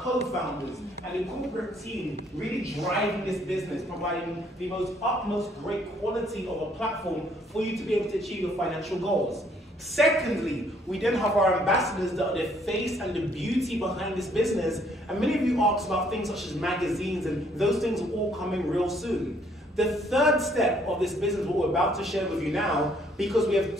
co-founders and the corporate team really driving this business, providing the most utmost great quality of a platform for you to be able to achieve your financial goals. Secondly, we then have our ambassadors that are the face and the beauty behind this business. And many of you asked about things such as magazines, and those things are all coming real soon. The third step of this business, what we're about to share with you now, because we have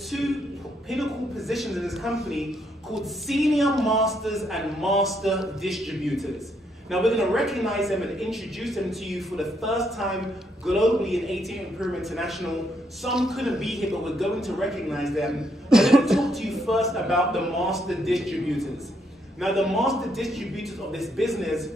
two pinnacle positions in this company called Senior Masters and Master Distributors. Now we're going to recognize them and introduce them to you for the first time globally in ATM Emporium International. Some couldn't be here, but we're going to recognize them. And let me talk to you first about the master distributors. Now the master distributors of this business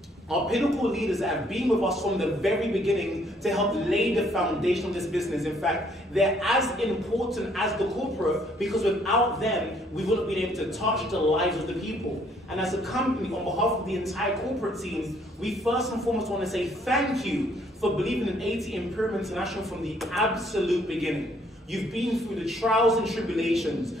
are pinnacle leaders have been with us from the very beginning to help lay the foundation of this business. In fact, they're as important as the corporate because without them, we wouldn't be able to touch the lives of the people. And as a company, on behalf of the entire corporate team, we first and foremost want to say thank you for believing in ATM Emporium International from the absolute beginning. You've been through the trials and tribulations,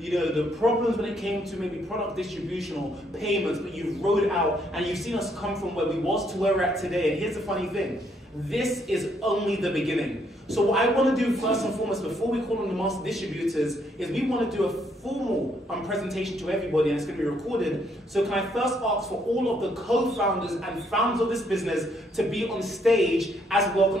you know, the problems when it came to maybe product distribution or payments, but you've rode out and you've seen us come from where we was to where we're at today. And here's the funny thing. This is only the beginning. So what I want to do first and foremost, before we call on the master distributors, is we want to do a formal um, presentation to everybody, and it's going to be recorded. So can I first ask for all of the co-founders and founders of this business to be on stage as welcome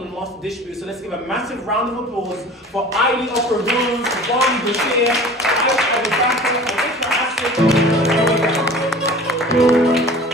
on the master distributor. So let's give a massive round of applause for Ivy Opera Rooms, Bobby Bashir,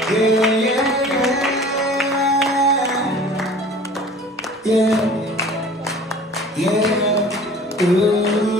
Yeah, yeah, yeah. Yeah. Yeah. Ooh.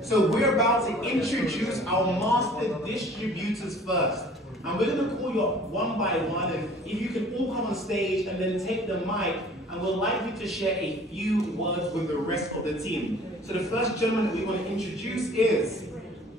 So we're about to introduce our master distributors first. And we're going to call you up one by one. And if you can all come on stage and then take the mic, and we'd like you to share a few words with the rest of the team. So the first gentleman we want to introduce is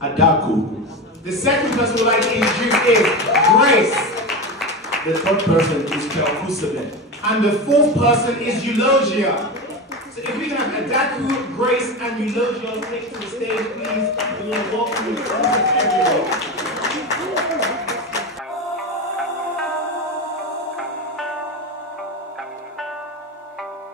Adaku. The second person we'd like to introduce is Grace. The third person is Kelkusebe. And the fourth person is Eulogia. So if we can have Adaku, Grace, and Eulogia take to the stage, please. We to welcome you everyone.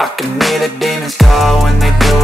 I can hear the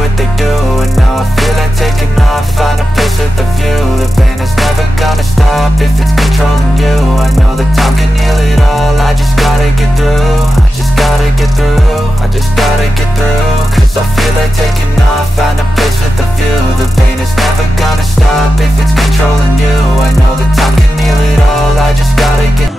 what they do And now I feel like taking off, find a place with a view. The pain is never gonna stop if it's controlling you. I know that time can heal it all, I just gotta get through. I just gotta get through, I just gotta get through. Cause I feel like taking off, find a place with a view. The pain is never gonna stop if it's controlling you. I know that time can heal it all, I just gotta get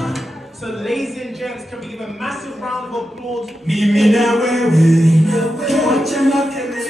So ladies and gents, can we give a massive round of applause? Mimi na wewe. Tuache makelele. for all of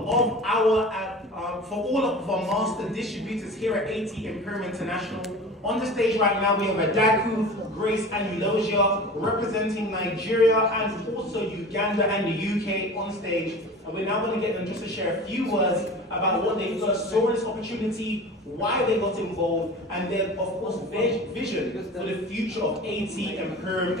our uh, uh, for all of our master distributors here at AT Emporium International. On the stage right now we have Adaku, Grace, and Eulogia representing Nigeria and also Uganda and the UK on stage. And we're now going to get them just to share a few words about what they first saw in this opportunity, why they got involved, and then of course their vision for the future of AT Emporium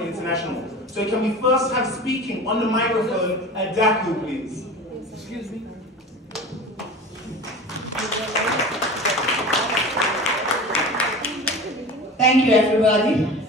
International. So can we first have speaking on the microphone, Adaku, please? Excuse me. Thank you, everybody.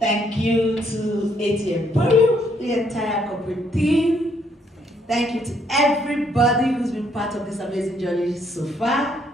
Thank you to ATM Emporium, the entire corporate team. Thank you to everybody who's been part of this amazing journey so far.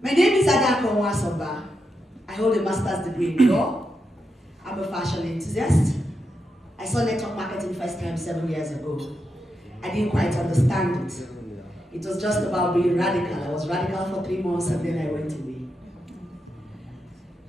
My name is Adaku Wasamba. I hold a master's degree in law. I'm a fashion enthusiast. I saw network marketing first time seven years ago. I didn't quite understand it. It was just about being radical. I was radical for three months and then I went away.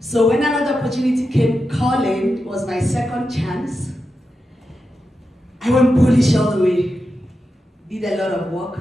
So when another opportunity came calling, was my second chance. I went bullish all the way. Did a lot of work.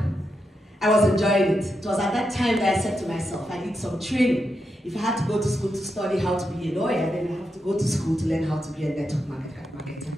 I was enjoying it. It was at that time that I said to myself, I need some training. If I had to go to school to study how to be a lawyer, then I have to go to school to learn how to be a network market- marketer.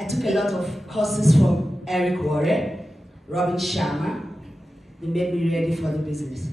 I took a lot of courses from Eric Worre, Robin Sharma. They made me ready for the business.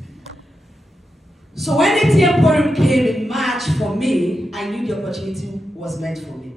So when ATM Emporium came in March for me, I knew the opportunity was meant for me.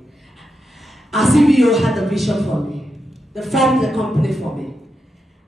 Our CBO had a vision for me. They formed the company for me.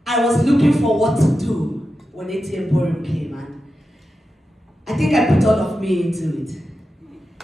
I was looking for what to do when ATM Emporium came and I think I put all of me into it.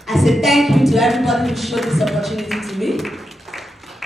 I said thank you to everybody who showed this opportunity to me.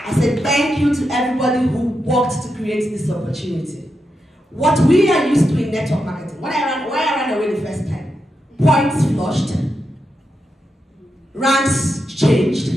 I said thank you to everybody who worked to create this opportunity. What we are used to in network marketing, when I ran, why I ran away the first time, points flushed, ranks changed,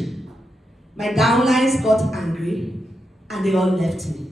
my downlines got angry, and they all left me.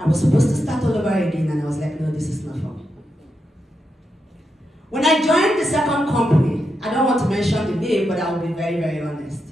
I was supposed to start all over again, and I was like, no, this is not for me. When I joined the second company, I don't want to mention the name, but I will be very, very honest.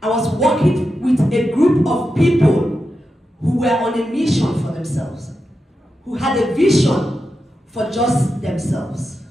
I was working with a group of people who were on a mission for themselves, who had a vision for just themselves.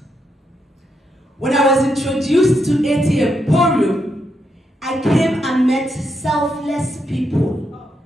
When I was introduced to AT Emporium, I came and met selfless people.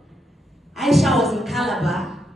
Aisha was in Calabar,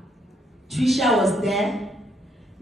Trisha was there,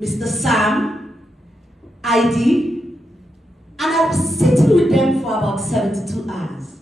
Mr. Sam, ID, and I was sitting with them for about 72 hours.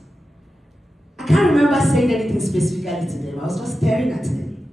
I can't remember saying anything specifically to them. I was just staring at them.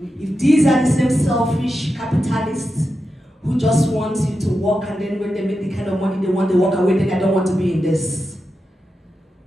If these are the same selfish capitalists who just want you to work and then when they make the kind of money they want, they walk away, then I don't want to be in this.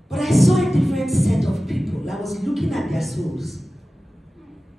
But I saw a different set of people. I was looking at their souls.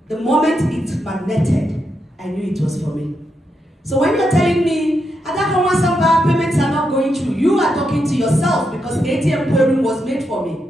The moment it magneted, I knew it was for me. So when you're telling me, Adakonwa Samba payments are not going through, you are talking to yourself because ATM Emporium was made for me.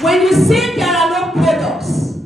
When you say there are no products,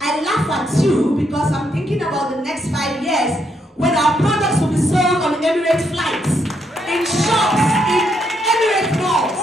I laugh at you because I'm thinking about the next five years when our products will be sold on Emirates flights, in shops, in Emirates malls,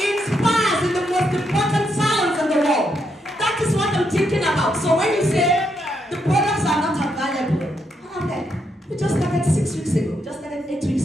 in spas, in the most important salons in the world. That is what I'm thinking about. So when you say the products are not available, I'm we just started six weeks ago, we just started eight weeks?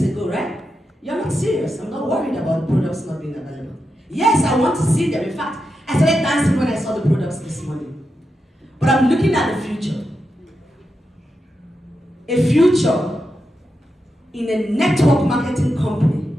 You're not serious. I'm not worried about the products not being available. Yes, I want to see them. In fact, I started dancing when I saw the products this morning. But I'm looking at the future. A future in a network marketing company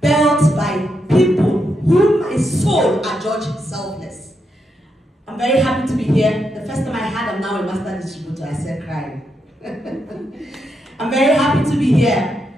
built by people whom my soul adjudge selfless. I'm very happy to be here. The first time I had, I'm now a master distributor. I said crying. I'm very happy to be here.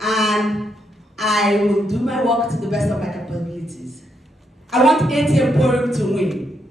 And I will do my work to the best of my capabilities. I want AT Emporium to win.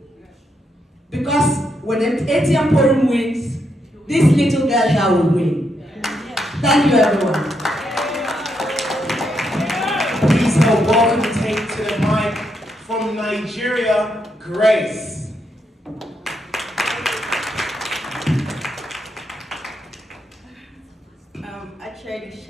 Because when AT Emporium wins, this little girl here will win. Thank you, everyone. Please help welcome take to the mic from Nigeria, Grace.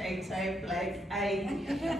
Shy type, like I,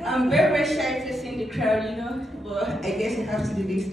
I'm very very shy to see in the crowd, you know. But I guess I have to do this.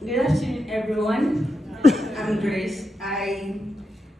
Good afternoon, everyone. I'm Grace. I,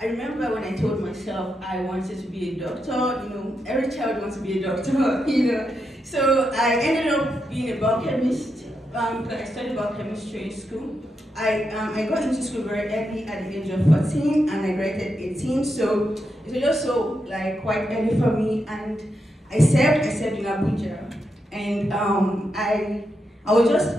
I remember when I told myself I wanted to be a doctor. You know, every child wants to be a doctor. You know, so I ended up being a biochemist. Um, I studied biochemistry in school. I, um, I got into school very early at the age of 14 and I graduated 18, so it was also like quite early for me and I served, I served in Abuja and um, I, I was just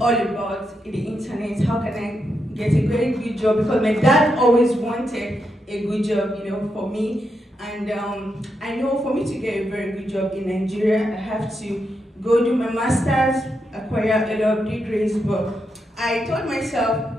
all about the internet, how can I get a very good job? Because my dad always wanted a good job, you know, for me. And um, I know for me to get a very good job in Nigeria, I have to go do my master's, acquire a lot of degrees, but I told myself,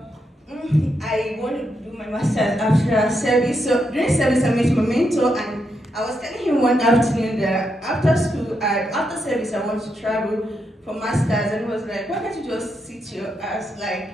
mm, I want to do my master's after service. So during service, I met my mentor, and I was telling him one afternoon that after school, uh, after service, I want to travel for masters, and he was like, why can't you just sit your ass like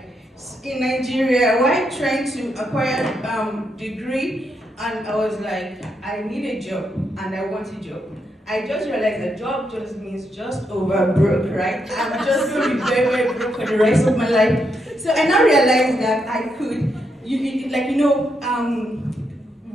in Nigeria? Why trying to acquire um, degree? And I was like, I need a job, and I want a job. I just realized that job just means just over broke, right? I'm just going to be very, very broke for the rest of my life. So I now realized that I could, you- like you know, um,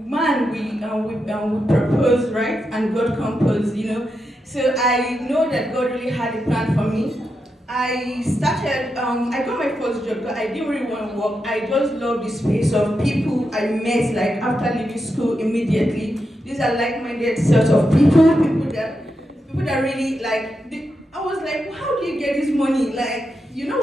man, we uh, we, um, we propose, right, and God composed, you know. So I know that God really had a plan for me, I started, um, I got my first job, but I didn't really want to work. I just love the space of people I met, like after leaving school immediately. These are like-minded sort of people, people that, people that really like. They, I was like, how do you get this money? Like, you're not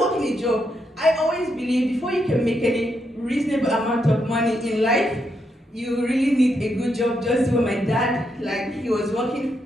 working a job. I always believe before you can make any reasonable amount of money in life, you really need a good job. Just when my dad, like, he was working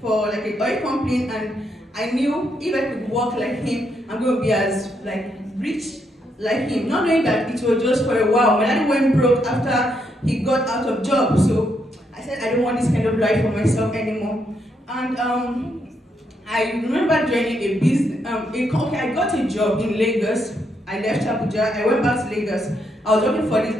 for like an oil company and I knew if I could work like him, I'm going to be as like rich like him. Not knowing that it was just for a while. My daddy went broke after he got out of job. So I said I don't want this kind of life for myself anymore. And um, I remember joining a business. Um, a, okay, I got a job in Lagos. I left Abuja. I went back to Lagos. I was working for this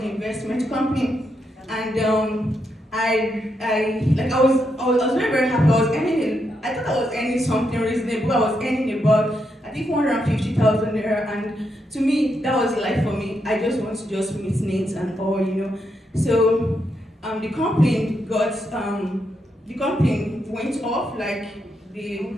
investment company, and um, I, I, like I was, I was, I was very, very happy. I was earning, I thought I was earning something reasonable. I was earning about, I think 150,000 naira, and to me, that was life for me. I just want to just meet needs and all, you know. So, um, the company got, um, the company went off, like, they,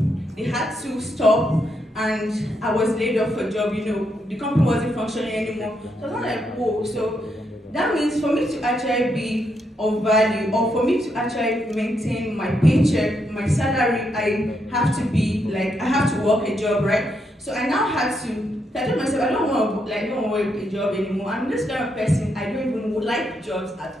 they had to stop, and I was laid off for job, you know. The company wasn't functioning anymore. So I was like, whoa, so that means for me to actually be of value or for me to actually maintain my paycheck, my salary, I have to be like I have to work a job, right? So I now had to I told myself I don't want to like don't want a job anymore. I'm this kind of person. I don't even like jobs at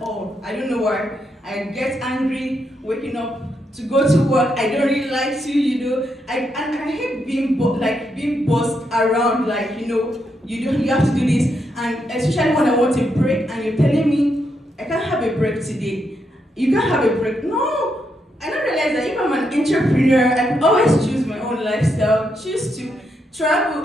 all. I don't know why. I get angry waking up to go to work. I don't really like to, you know. I and I hate being like being bossed around. Like you know, you do you have to do this, and especially when I want a break, and you're telling me I can't have a break today. You can't have a break. No, I don't realize that if I'm an entrepreneur, I always choose my own lifestyle. Choose to travel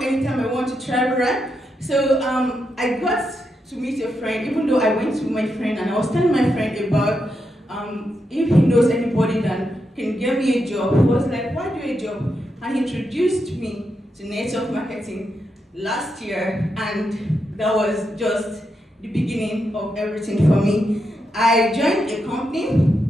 anytime I want to travel, right? So um, I got to meet a friend, even though I went to my friend and I was telling my friend about um, if he knows anybody that can give me a job. He was like, why do a job? And he introduced me to network marketing last year, and that was just the beginning of everything for me. I joined a company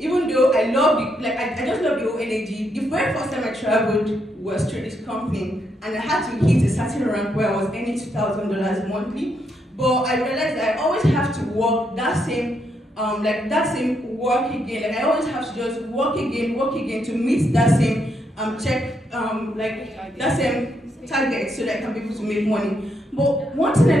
even though I love the, like, I, I just love the whole energy. The very first time I traveled was through this company, and I had to hit a certain rank where I was earning $2,000 monthly. But I realized that I always have to work that same, um, like that same work again. Like I always have to just work again, work again to meet that same um, check, um, like that same target so that I can be able to make money. But one thing I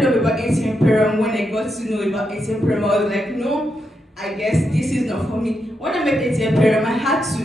love about ATM Pyram, when I got to know about ATM Pyram, I was like, no, I guess this is not for me. When I met ATM Pyram, I had to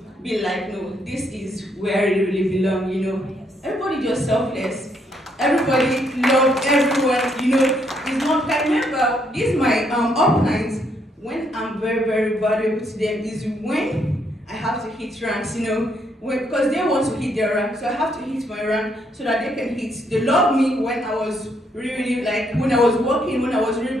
be like, no, this is where I really belong, you know. Everybody just selfless. Everybody love everyone, you know. It's not, I remember, this is my um, uplines. When I'm very, very valuable to them is when I have to hit ranks, you know. Because they want to hit their rank, so I have to hit my rank so that they can hit. They love me when I was really like when I was working, when I was really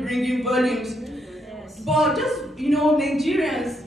bringing volumes. But just you know, Nigerians.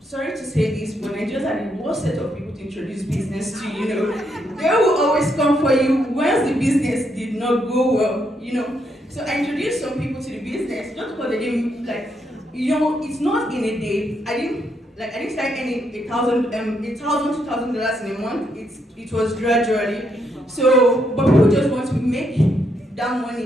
Sorry to say this, but Nigerians are the worst set of people to introduce business to. You know, they will always come for you once the business did not go well. You know, so I introduced some people to the business just because they didn't like. You know, it's not in a day. I didn't like I didn't start earning a thousand, um, a thousand, two thousand dollars in a month. It's it was gradually. So, but people just want to make that money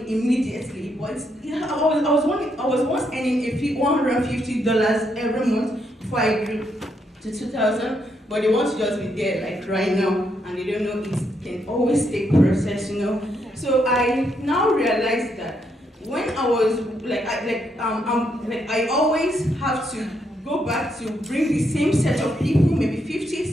immediately. But yeah, I was I was I was once earning a one hundred and fifty dollars every month before I grew to two thousand. But they want to just be there like right now, and they don't know it can always take process, you know. So I now realize that when I was like I like um, um like I always have to go back to bring the same set of people, maybe 50,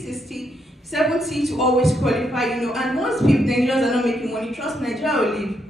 60, 70 to always qualify, you know. And once people, Nigerians are not making money, trust Nigeria will leave.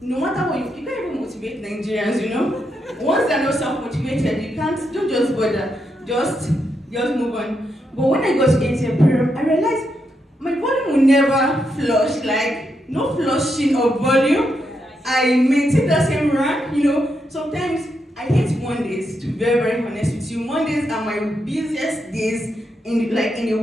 No matter what, you, you can't even motivate Nigerians, you know. Once they're not self-motivated, you can't, don't just bother, just, just move on. But when I got to Pyram, I realized my volume will never flush, like no flushing of volume. I maintain the same rank, you know. Sometimes I hate Mondays, to be very, very honest with you. Mondays are my busiest days in like in a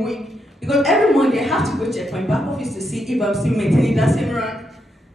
week. Because every Monday I have to go check my back office to see if I'm still maintaining that same rank.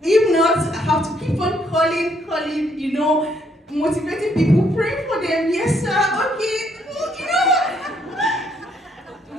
If not, I have to keep on calling, calling, you know, motivating people, praying for them. Yes, sir, okay, you know.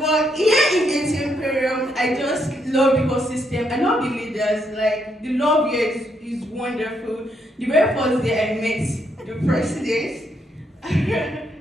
But here in ATM Pyram, I just love the ecosystem. I love the leaders. Like the love here is, is wonderful. The very first day I met the first president,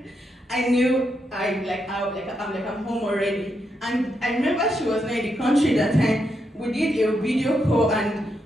I knew I like I like I'm like I'm home already. And I remember she was not in the country that time. We did a video call and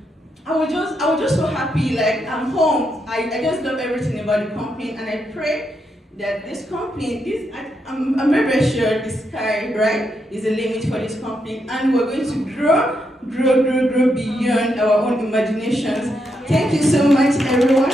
I was just I was just so happy. Like I'm home. I, I just love everything about the company and I pray that this company, this I, I'm, I'm very, very sure the sky, right, is a limit for this company, and we're going to grow, grow, grow, grow beyond our own imaginations. Thank you so much, everyone.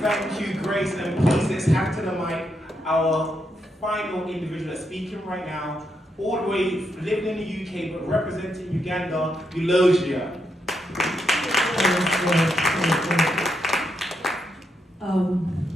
Thank you, Grace, and please let's have to the mic our final individual speaking right now, all the way living in the UK but representing Uganda, Eulogia. Um,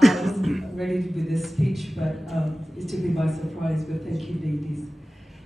I wasn't ready to do this speech, but um, it took me by surprise. But thank you, ladies.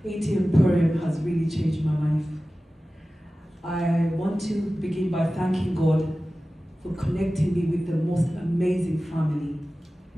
AT Emporium has really changed my life. I want to begin by thanking God for connecting me with the most amazing family.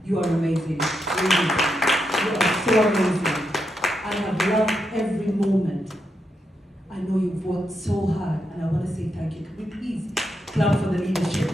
You are amazing. You are so amazing. I have loved every moment. I know you've worked so hard, and I want to say thank you. Can we please clap for the leadership?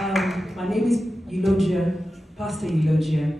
Um, my name is Eulogia, Pastor Eulogia,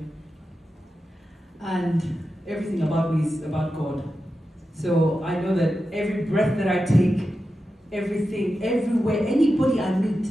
and everything about me is about God. So I know that every breath that I take, everything, everywhere, anybody I meet,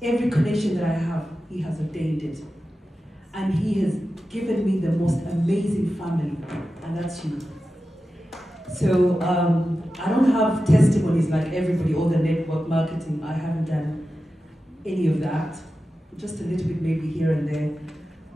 every connection that I have, He has ordained it. And He has given me the most amazing family, and that's you. So um, I don't have testimonies like everybody, all the network marketing. I haven't done any of that, just a little bit maybe here and there.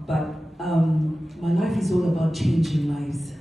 But um, my life is all about changing lives.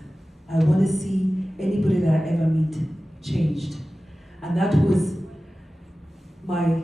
I want to see anybody that I ever meet changed. And that was my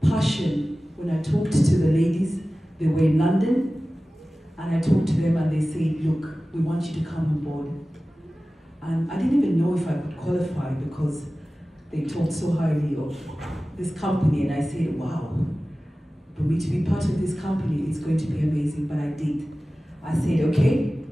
passion when I talked to the ladies. They were in London, and I talked to them, and they said, Look, we want you to come on board. And I didn't even know if I could qualify because they talked so highly of this company, and I said, wow, for me to be part of this company is going to be amazing, but I did. I said, okay,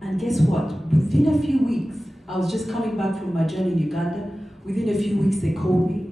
and guess what? Within a few weeks, I was just coming back from my journey in Uganda. Within a few weeks, they called me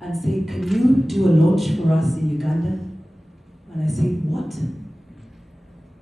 and said, can you do a launch for us in Uganda? And I said, what?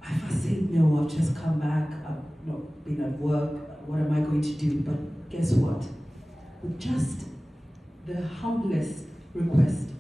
I first said, no, I've just come back, I've not been at work, what am I going to do? But guess what? With just the humblest request.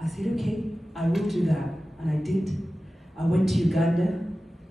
I said, okay, I will do that. And I did. I went to Uganda,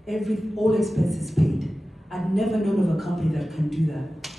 every all expenses paid. I'd never known of a company that can do that.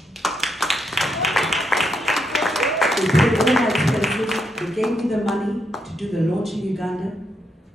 They gave me the money to do the launch in Uganda,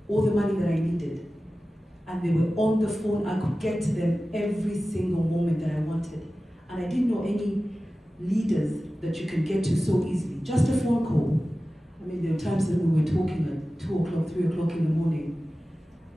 all the money that I needed. And they were on the phone, I could get to them every single moment that I wanted. And I didn't know any leaders that you can get to so easily. Just a phone call. I mean, there were times that we were talking at 2 o'clock, 3 o'clock in the morning,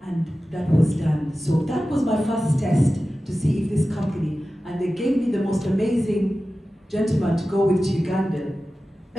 and that was done. So that was my first test to see if this company, and they gave me the most amazing gentleman to go with to Uganda,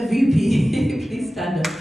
VP, please stand up.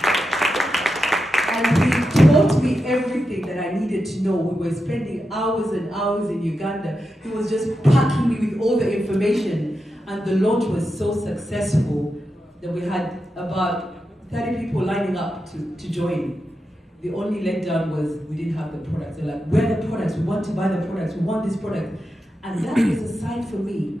and he taught me everything that I needed to know. We were spending hours and hours in Uganda. He was just packing me with all the information. And the launch was so successful that we had about 30 people lining up to, to join. The only letdown was we didn't have the products. They're like, where the products? We want to buy the products. We want this product. And that was a sign for me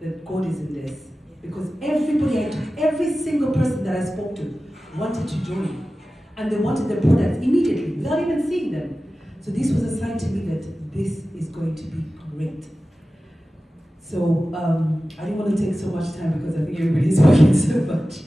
that God is in this. Because everybody, I took, every single person that I spoke to wanted to join. And they wanted the products immediately, without even seeing them. So this was a sign to me that this is going to be great. So um, I didn't want to take so much time because I think everybody's working so much.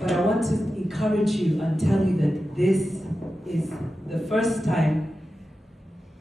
But I want to encourage you and tell you that this is the first time,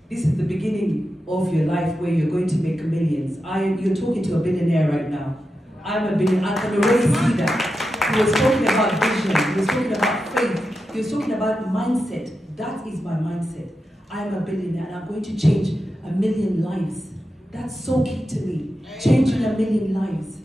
this is the beginning of your life where you're going to make millions. I, you're talking to a billionaire right now. I'm a billionaire. I can already see that. He was talking about vision. He was talking about faith. He was talking about mindset. That is my mindset. I'm a billionaire and I'm going to change a million lives. That's so key to me. Changing a million lives.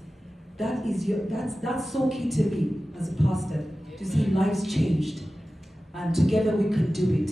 That is your that's that's so key to me as a pastor to see lives changed. And together we can do it.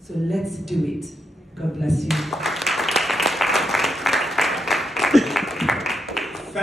So let's do it. God bless you.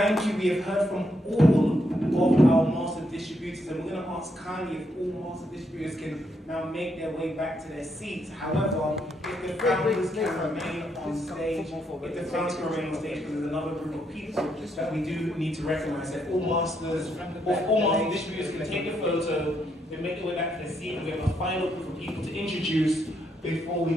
Thank you. We have heard from all of our master distributors, and we're going to ask kindly if all master distributors can now make their way back to their seats. However, if the founders can remain on stage, if the founders can remain on stage, because there's another group of people that we do need to recognize. If all masters, or all master distributors can take a photo, and make their way back to their seat, and we have a final group of people to introduce before we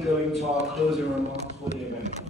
go into our closing remarks for the event.